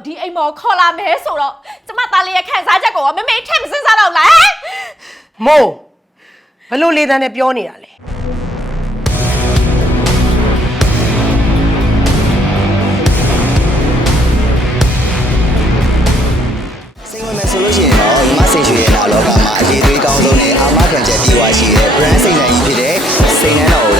ကိုဒီအိမ်မော်ခေါ်လာမယ်ဆိုတော့ကျမသားလေးရဲ့ခံစားချက်ကိုရောမမေထည့်မစင်းစားတော့လားမို့ဘလို့လေးတန်းနဲ့ပြောနေတာလဲ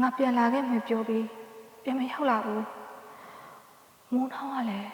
ငါပြန်လာခဲ့မယ်ပြောပြီးပြန်မရောက်လာဘူးမိုးနှောင်းကလည်း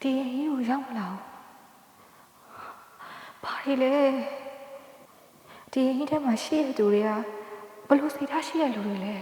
ဒီရင်ကြီးကိုရောက်မလာဘူးဘာတွေလဲဒီရင်ကြီးထဲမှာရှိတဲ့သူတွေကဘလို့စိတ်ထားရှိတဲ့လူတွေလဲ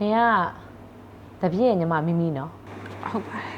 နင်ကတပြည့်ရဲ့ညီမမိမိနော်ဟုတ်ပါတယ်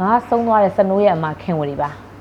ငါဆုံးသွားတဲ့စနိုးရဲ့အမခင်ဝရီပါဟုတ်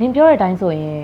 နင်ပြောတဲ့အတိုင်းဆိုရင်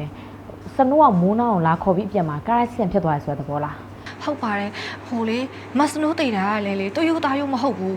စနိုးကမိုးနောင်ကိုလာခေါ်ပြီးအပြန်မှာကားရိုက်ဆင်ဖြစ်သွားရဆိုတဲ့သဘောလားဟုတ်ပါတယ်ဟိုလေမတ်စနိုးတိတ်တာကလည်းလေတူယူသားယူမဟုတ်ဘူး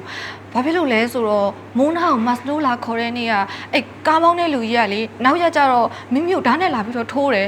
ဘာဖြစ်လို့လဲဆိုတော့မိုးနာကိုမတ်စနိုးလာခေါ်တဲ့နေ့ကအဲ့ကားမောင်းတဲ့လူကြီးကလေနောက်ရကျတော့မိမိကိုဓာတ်နဲ့လာပြီးတော့ထိုးတယ်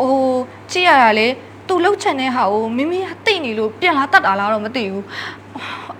ဟိုကြည့်ရတာလေသူလှုပ်ချင်တဲ့ဟာကိုမိမိကတိတ်နေလို့ပြန်လာတတ်တာလားတော့မသိဘူး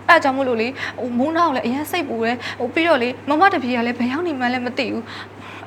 အဲအကြောင့်မို့လို့လေဟိုမိုးနာကိုလည်းအရင်စိတ်ပူတယ်ဟိုပြီးတော့လေမမတပြေကလည်းဘယ်ရောက်နေမှန်းလည်းမသိဘူး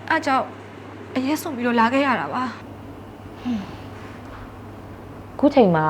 အဲအကြောင့် အရင်ဆုံးပြီးတော့လာခဲ့ရတာပါခုချိန်မှာ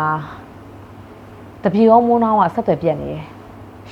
တပြေရောမိုးနောင်ကဆက်သွယ်ပြက်နေတယ်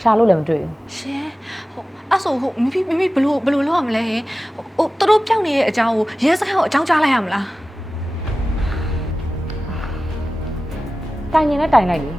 ရှာလို့လည်းမတွေ့ဘူးရှင်ဟိုအဲ့ဆိုဟိုမိမိမိမိဘလို့ဘလို့လုပ်ရမလဲဟင်ဟိုသူတို့ပြောင်းနေတဲ့အကြောင်းကိုရဲစခန်းကိုအကြောင်းကြားလိုက်ရမလားတိုင်ရင်လည်းတိုင်လိုက်လေ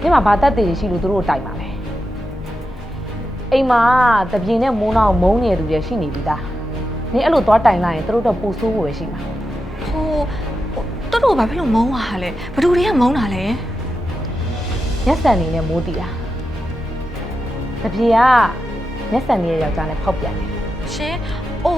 ဒီမှာဘာတက်တည်ရှိလို့သူတို့ကိုတိုင်ပါလဲအိမ်မှာတပြေနဲ့မိုးနောင်ကိုမုန်းနေတဲ့သူတွေရှိနေပြီသား နင်အဲ့လိုသွားတိုင်လိုက်ရင်သူတို့တော့ပူဆိုးဖို့ပဲရှိမှာဟိုဟိုသူတို့ဘာဖြစ်လို့မုန်းတာလဲဘသူတွေကမုန်းတာလဲမျက်စံနေနဲ့မိုးတီတာတပြေကမျက်စံနေတဲ့ယောက်ျားနဲ့ဖောက်ပြန်တယ်ရှင်ဟို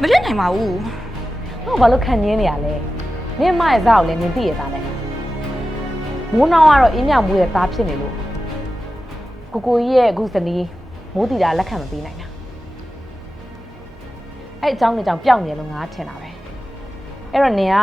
မဖြစ်နိုင်ပါဘူး။ဟောဘာလို့ခံရင်းနေရလဲ။နင့်မရဲ့ဇာကိုလည်းနင်သိရတာနဲ့။မိုးနောင်ကတော့အင်းမြမိုးရဲ့သားဖြစ်နေလို့ကိုကိုကြီးရဲ့အခုဇနီးမိုးတီတာလက်ခံမပေးနိုင်တာ။ အဲ့အကြောင်းနဲ့ကြောင့်ပျောက်နေတယ်လို့ငါထင်တာပဲ။အဲ့တော့နင်က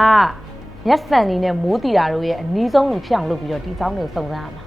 မျက်စံနေနဲ့မိုးတီတာတို့ရဲ့အနီးဆုံးလူဖြစ်အောင်လုပ်ပြီးတော့ဒီအကြောင်းတွေကိုစုံစမ်းရမှာ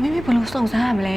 မိမိဘလို့စုံစမ်းရမလဲ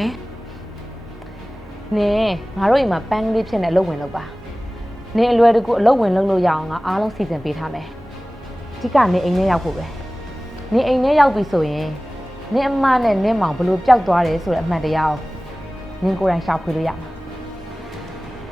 ။နင်ငါတို့အိမ်မှာပန်းကလေးဖြစ်နေအလုပ်ဝင်လုပ်ပါ။နင်အလွယ်တကူအလုပ်ဝင်လုပ်လို့ရအောင်ငါအားလုံးစီစဉ်ပေးထားမယ်။အဓိကနင်အိမ်ထဲရောက်ဖို့ပဲ။နင်အိမ်ထဲရောက်ပြီဆိုရင်နင်အမနဲ့နင်မောင်ဘလို့ပျောက်သွားတယ်ဆိုတဲ့အမှန်တရားကိုနင်ကိုယ်တိုင်ရှာဖွေလို့ရမှာ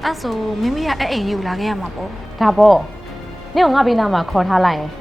အဲ့ဆိုမိမိကအဲ့အိမ်ကြီးကိုလာခဲ့ရမှာပေါ့။ဒါပေါ့နင်ကငါဘေးနားမှာခေါ်ထားလိုက်ရင်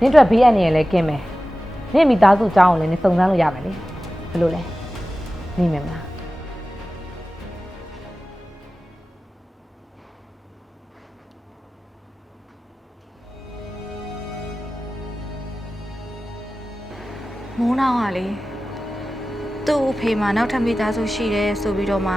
နင်တို့ဘေးအန္တရာယ်လည်းကင်းမယ်။နင်မိသားစုအကြောင်းကိုလည်းနင်စုံစမ်းလို့ရမယ်လေ။ဘယ်လိုလဲ။နေမယ်မလားမိုးနောင်ကလေသူ့အဖေမှာနောက်ထပ်မိသားစုရှိတယ်ဆိုပြီးတော့မှ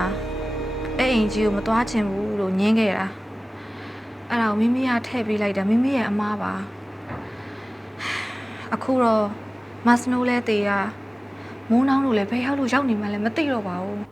အဲ့အိမ်ကြီးကိုမသွားချင်ဘူးလို့ညင်းခဲ့တာအဲ့ဒါကိုမိမိကထည့်ပေးလိုက်တာမိမိရဲ့အမားပါအခုတော့မတ်စနိုးလဲတေးတာမိုးနောင်တို့လည်းဘယ်ရောက်လို့ရောက်နေမှလည်းမသိတော့ပါဘူး။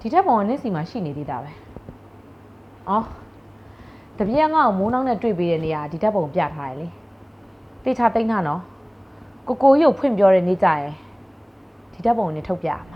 ဒီထက်ပုံကနင်စီမှာရှိနေသေးတာပဲ။အော်တပြက်ငါ့ကိုမိုးနှောင်းနဲ့တွေ့ပေးတဲ့နေရာဒီထက်ပုံပြထားတယ်လေ။တေချာတိတ်နာနော်။ကိုကိုကြီးကိုဖွင့်ပြောတဲ့နေ့ကြရင်ဒီထက်ပုံကိုနင်ထုတ်ပြရမှာ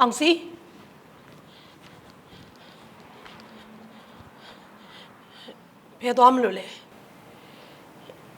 အောင်စီဘယ်သွားမလို့လဲ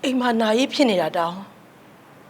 အိမ်မှာနာရေးဖြစ်နေတာတောင်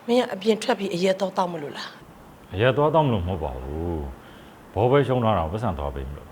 မင်းကအပြင်ထွက်ပြီးအရက်တော့တောက်မလို့လားအရက်သွားတော့မလို့မဟုတ်ပါဘူးဘောပဲရှုံးထားတာပတ်စံသွားပေးမလို့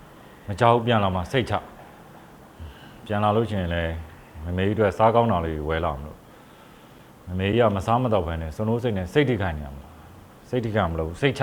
မကြောက်ဘူးပြန်လာမှစိတ်ချပြန်လာလို့ရှိရင်လည်းမမေကြီးအတွက်စားကောင်းတာလေးဝယ်လာမလို့မမေကြီးကမစားမတော့ဘဲနဲ့စနိုးစိတ်နဲ့စိတ်ထိခိုက်နေရမလားစိတ်ထိခိုက်မလို့စိတ်ချ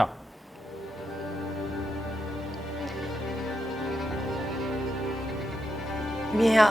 မင်းက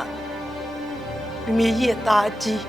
မမေကြီးရဲ့သားအကြီး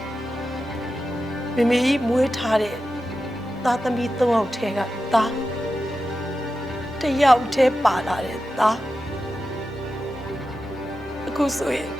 မမေကြီးမွေးထားတဲ့သားသမီးသုံးယောက်ထဲကသားတယောက်တည်းပါလာတဲ့သားအခုဆိုရင်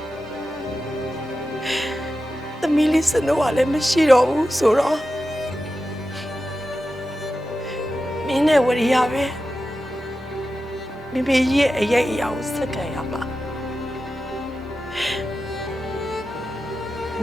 သမီးလေးစနိုးကလည်းမရှိတော့ဘူးဆိုတော့မင်းနဲ့ဝရိယပဲမိမိရဲ့အရေးအရာကိုစက္ကန့်ရမှာ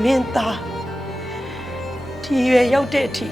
မင်းသားဒီရွယ်ရောက်တဲ့အထိ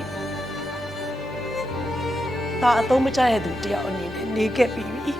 ဒါအသုံးမကျတဲ့သူတယောက်အနေနဲ့နေခဲ့ပြီးပြီ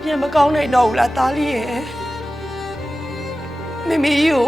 ပြန်မကောင်းနိုင်တော့ဘူးလားသားလေးရဲ့မိမိကို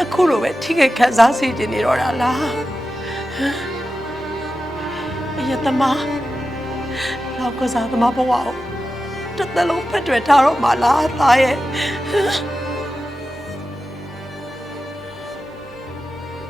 အခုလိုပဲထိခိုက်ခံစားစေချင်နေတော့တာလားဟမ်အယတမလောက်ကစားသမားဘဝကို တစ်သက်လုံးဖက်တွယ်ထားတော့မှလားသားရဲ့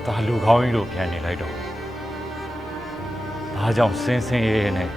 ဒါလူကောင်းကြီးလို့ပြန်နေလိုက်တော့ဒါကြောင့်စင်းစင်းရဲရဲနဲ့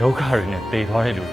ဒုက္ခတွေနဲ့တည်သွားတဲ့လူ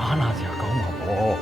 အားနာစရာကောင်းမှာပေါ့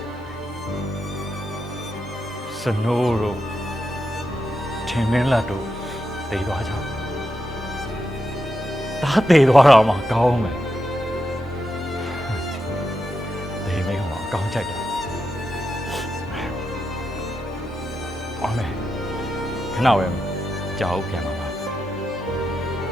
စနိုးတို့ထင်မင်းလက်တို့တည်သွားကြဒါတည်သွားတော့မှကောင်းမယ် ကကောင်းကြိုက်တာအမေခဏပဲကြောက်ပြန်လာပါ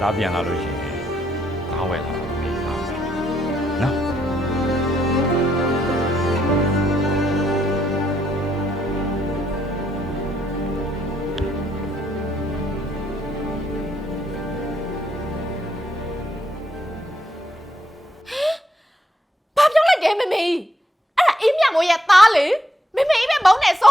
ဒါပြန်လာလို့ရှိရင်ဒါဝယ်လာ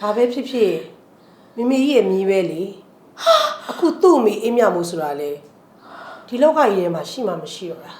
ဘာပဲဖြစ်ဖြစ်မိမိကြီးရဲ့မြည်ပဲလေအခုသူ့အမိအေးမြမို့ဆိုတာလေဒီလောကကြီးထဲမှာရှိမှမရှိတော့တာ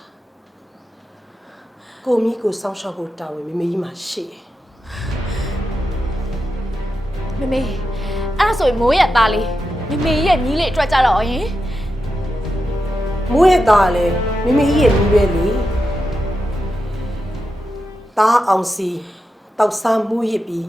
ကိုမိကိုစောင့်ရှောက်ဖို့တာဝန်မိမိကြီးမှာရှိတယ်မမေအဲ့ဒါဆိုရင်မိုးရဲ့သားလေမမေကြီးရဲ့မြီးလေးအတွက်ကြတော့ရင်မိုးရဲ့သားကလည်းမိမိကြီးရဲ့မြည်ပဲလေသားအောင်စီတောက်စားမှုရစ်ပြီး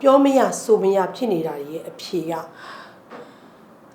ပြောမရဆိုမရဖြစ်နေတာရဲ့အဖြေက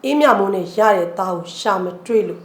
အေးမြမိုးနဲ့ရတဲ့သားကိုရှာမတွေ့လို့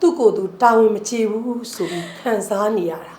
သူ့ကိုယ်သူတာဝန်မချေဘူးဆိုပြီးခံစားနေရတာ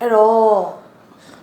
အဲ့တော့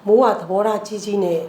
မိုးကသဘောထားကြီးကြီးနဲ့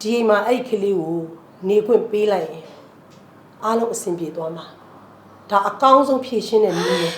ဒီအိမ်မှာအဲ့ဒီကလေးကိုနေခွင့်ပေးလိုက်ရင်အားလုံးအဆင်ပြေသွားမှာဒါအကောင်းဆုံးဖြည့်ရှင်းတဲ့နည်းလေ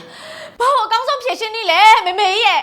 ဘာလို့အကောင်းဆုံးဖြည့်ရှင်းနေလဲမမေကြီးရဲ့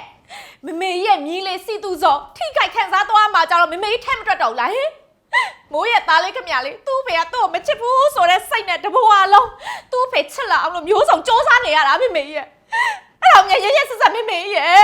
မမေကြီးရဲ့မြီးလေးစီတူစောထိခိုက်ခံစားသွားမှာကြတော့မမေကြီးထဲမတွက်တော့ဘူးလားဟင်မိုးရဲ့သားလေးခမရလေးသူ့ဖေကသူ့ကိုမချစ်ဘူးဆိုတဲ့စိတ်နဲ့တဘွားလုံးသူ့ဖေချစ်လာအောင်လို့မျိုးစုံစ조사နေရတာမမေကြီးရဲ့အဲ့တော့ငယ်ရရဆက်ဆက်မမေကြီးရဲ့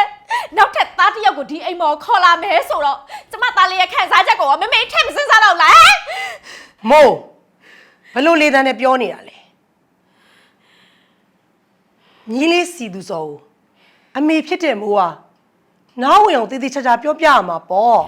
နောက်ထပ်သားတစ်ယောက်ကိုဒီအိမ်မော်ခေါ်လာမယ်ဆိုတော့ကျမသားလေးရဲ့ခံစားချက်ကိုမမေကြီးထဲမစင်စားတော့ဘူးလားဟင်မို့ဘလို့လေတန်းနဲ့ပြောနေတာလဲညီလေးစီသူစောကိုအမေဖြစ်တဲ့မိုးက နားဝင်အောင်တည်တည်ချာချာပြောပြရမှာပေါ့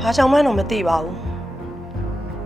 ဘာကြောင့်မှတော့မသိပါဘူး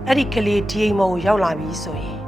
အဲ့ဒီကလေးဒီအိမ်မော်ကိုရောက်လာပြီဆိုရင်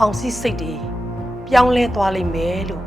အောင်စီစိတ်တွေပြောင်းလဲသွားလိမ့်မယ်လို့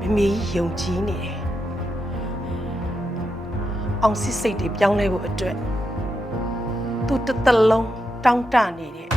မမေကြီးယုံကြည်နေတယ်အောင်စစ်စိတ်တွေပြောင်းလဲဖို့အတွက်သူတစ်သက်လုံးတောင်းတနေတယ်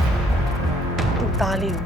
သူသားလေးကို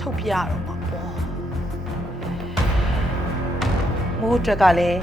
ထုတ်ပြရတော့ မှာပေါ့မိုးအတွက်ကလည်း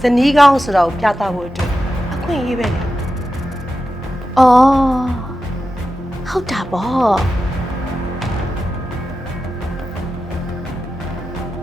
ဇနီးကောင်းဆိုတော့ပြသဖို့အတွက်အခွင့်အရေးပဲလေ။အော်ဟုတ်တာပေါ့။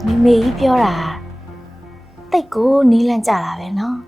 မမေကြီးပြောတာတိတ်ကိုနီးလန့်ကြတာပဲနော်။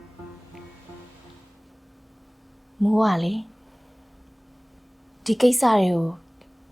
မိုးကလေဒီကိစ္စတွေကို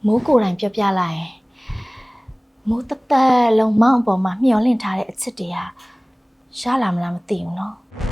မိုးကိုယ်တိုင်ပြောပြလိုက်ရင် မိုးတက်တက်လုံးမောင်းအပေါ်မှာမျောလင့်ထားတဲ့အချစ်တွေကရလာမလားမသိဘူးနော်။